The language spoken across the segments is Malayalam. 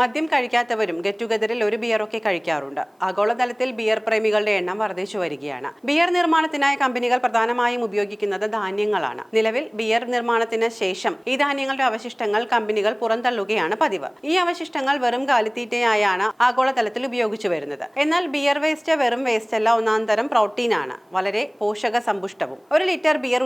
മദ്യം കഴിക്കാത്തവരും ഗെറ്റ് ടുഗദറിൽ ഒരു ബിയറൊക്കെ കഴിക്കാറുണ്ട്. ആഗോളതലത്തിൽ ബിയർ പ്രേമികളുടെ എണ്ണം വർദ്ധിച്ചു വരികയാണ്. ബിയർ നിർമ്മാണത്തിനായി കമ്പനികൾ പ്രധാനമായും ഉപയോഗിക്കുന്നത് ധാന്യങ്ങളാണ്. നിലവിൽ ബിയർ നിർമ്മാണത്തിന് ശേഷം ഈ ധാന്യങ്ങളുടെ അവശിഷ്ടങ്ങൾ കമ്പനികൾ പുറന്തള്ളുകയാണ് പതിവ്. ഈ അവശിഷ്ടങ്ങൾ വെറും കാലിത്തീറ്റയായാണ് ആഗോളതലത്തിൽ ഉപയോഗിച്ചു വരുന്നത്. എന്നാൽ ബിയർ വേസ്റ്റ് വെറും വേസ്റ്റ് അല്ല ഒന്നാന്തരം തരം പ്രോട്ടീനാണ് വളരെ പോഷക സമ്പുഷ്ടവും. ഒരു ലിറ്റർ ബിയർ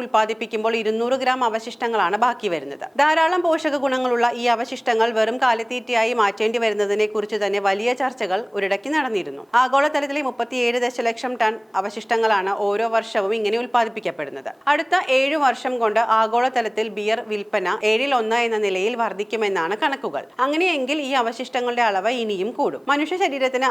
ഉൽപ്പാദിപ്പിക്കുമ്പോൾ ഇരുന്നൂറ് ഗ്രാം അവശിഷ്ടങ്ങളാണ് ബാക്കി വരുന്നത്. ധാരാളം പോഷക ഗുണങ്ങളുള്ള ഈ അവശിഷ്ടങ്ങൾ വെറും കാലിത്തീറ്റയായി മാറ്റേണ്ടി വരുന്നതിനെ കുറിച്ച് തന്നെ വലിയ ചർച്ചകൾ ഒരിടയ്ക്ക് നടന്നിരുന്നു. ആഗോളതലത്തിലെ മുപ്പത്തിയേഴ് ദശലക്ഷം ടൺ അവശിഷ്ടങ്ങളാണ് ഓരോ വർഷവും ഇങ്ങനെ ഉൽപ്പാദിപ്പിക്കപ്പെടുന്നത്. അടുത്ത ഏഴു വർഷം കൊണ്ട് ആഗോളതലത്തിൽ ബിയർ വിൽപ്പന ഏഴിൽ ഒന്ന് എന്ന നിലയിൽ വർദ്ധിക്കുമെന്നാണ് കണക്കുകൾ. അങ്ങനെയെങ്കിൽ ഈ അവശിഷ്ടങ്ങളുടെ അളവ് ഇനിയും കൂടും. മനുഷ്യ ശരീരത്തിന്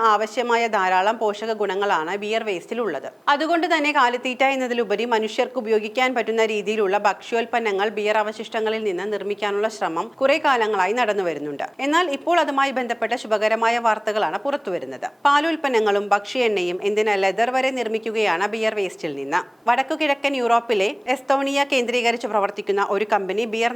ആവശ്യമായ ധാരാളം പോഷക ഗുണങ്ങളാണ് ബിയർ വേസ്റ്റിൽ ഉള്ളത് അതുകൊണ്ട് തന്നെ കാലിത്തീറ്റ എന്നതിലുപരി മനുഷ്യർക്ക് ഉപയോഗിക്കാൻ പറ്റുന്ന രീതിയിലുള്ള ഭക്ഷ്യോൽപ്പന്നങ്ങൾ ബിയർ അവശിഷ്ടങ്ങളിൽ നിന്ന് നിർമ്മിക്കാനുള്ള ശ്രമം കുറെ കാലങ്ങളായി നടന്നു വരുന്നുണ്ട് എന്നാൽ ഇപ്പോൾ അതുമായി ബന്ധപ്പെട്ട ശുഭകരമായ വാർത്തകളാണ് പുറത്തുവരുന്നത്. പാലുൽപ്പന്നങ്ങളും ഭക്ഷ്യ എണ്ണയും എന്തിന് ലെതർ വരെ നിർമ്മിക്കുകയാണ് ബിയർ വേസ്റ്റിൽ നിന്ന്. വടക്കു കിഴക്കൻ യൂറോപ്പിലെ എസ്തോണിയ കേന്ദ്രീകരിച്ച് പ്രവർത്തിക്കുന്ന ഒരു കമ്പനി ബിയർ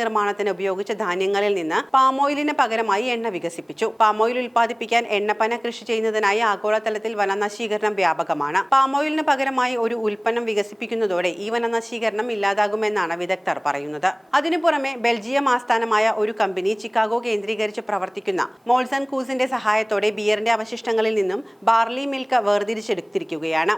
നിർമ്മാണത്തിന് ഉപയോഗിച്ച ധാന്യങ്ങളിൽ നിന്ന് പാമോയിലിന് പകരമായി എണ്ണ വികസിപ്പിച്ചു. പാമോയിൽ ഉൽപ്പാദിപ്പിക്കാൻ എണ്ണപ്പന കൃഷി ചെയ്യുന്നതിനായി ആഗോളതലത്തിൽ വനനശീകരണം വ്യാപകമാണ്. പാമോയിലിന് പകരമായി ഒരു ഉൽപ്പന്നം വികസിപ്പിക്കുന്നതോടെ ഈ വനനശീകരണം ഇല്ലാതാകുമെന്നാണ് വിദഗ്ധർ പറയുന്നത്. അതിനു പുറമെ ബെൽജിയം ആസ്ഥാനമായ ഒരു കമ്പനി ചിക്കാഗോ കേന്ദ്രീകരിച്ച് പ്രവർത്തിക്കുന്ന മോൾസൺ കൂസിന്റെ സഹായത്തോടെ ബിയറിന്റെ അവശിഷ്ടങ്ങളിൽ നിന്നും ബാർലി മിൽക്ക് വേർതിരിച്ചെടുത്തിരിക്കുകയാണ്.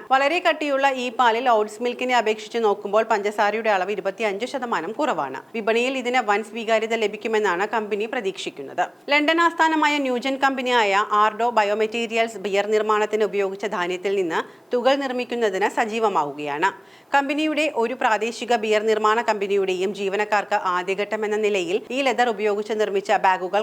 വളരെ കട്ടിയുള്ള ഈ പാലിൽ ഓട്സ് മിൽക്കിനെ അപേക്ഷിച്ച് നോക്കുമ്പോൾ പഞ്ചസാരയുടെ അളവ് ഇരുപത്തിയഞ്ച് ശതമാനം കുറവാണ്. വിപണിയിൽ ഇതിന് വൻ സ്വീകാര്യത ലഭിക്കുമെന്നാണ് കമ്പനി പ്രതീക്ഷിക്കുന്നത്. ലണ്ടൻ ആസ്ഥാനമായ ന്യൂജൻ കമ്പനിയായ ആർഡോ ബയോമെറ്റീരിയൽസ് ബിയർ നിർമ്മാണത്തിന് ഉപയോഗിച്ച ധാന്യത്തിൽ നിന്ന് തുകൽ നിർമ്മിക്കുന്നതിന് സജീവമാവുകയാണ്. കമ്പനിയുടെ ഒരു പ്രാദേശിക ബിയർ നിർമ്മാണ കമ്പനിയുടെയും ജീവനക്കാർക്ക് ആദ്യഘട്ടം എന്ന നിലയിൽ ഈ ലെതർ ഉപയോഗിച്ച് നിർമ്മിച്ച ബാഗുകൾ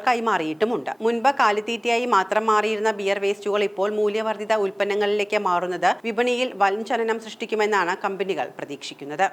കൈമാറിയിട്ടുമുണ്ട്. മുൻപ് കാലിത്തീറ്റയായി മാത്രം മാറിയിരുന്ന ബിയർ വേസ്റ്റുകൾ ഇപ്പോൾ മൂല്യവർദ്ധിത ഉൽപ്പന്നങ്ങളിലേക്ക് മാറുന്നത് വിപണിയിൽ വൻചലനം സൃഷ്ടിക്കുമെന്നാണ് കമ്പനികൾ പ്രതീക്ഷിക്കുന്നത്.